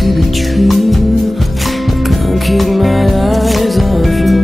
to be true. I can't keep my eyes off you.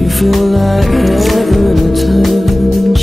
You feel like heaven to touch.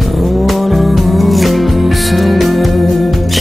I wanna hold you so much.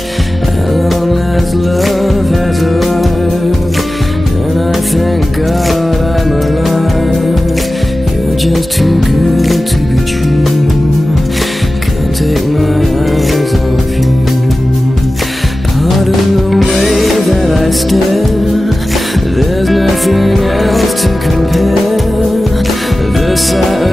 How long last love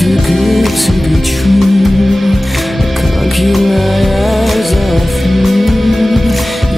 too good to be true I can't keep my eyes off you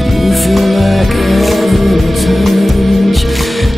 You feel like every touch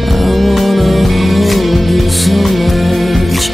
I wanna hold you so much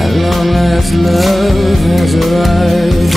At long last love has arrived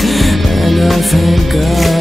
And I thank God.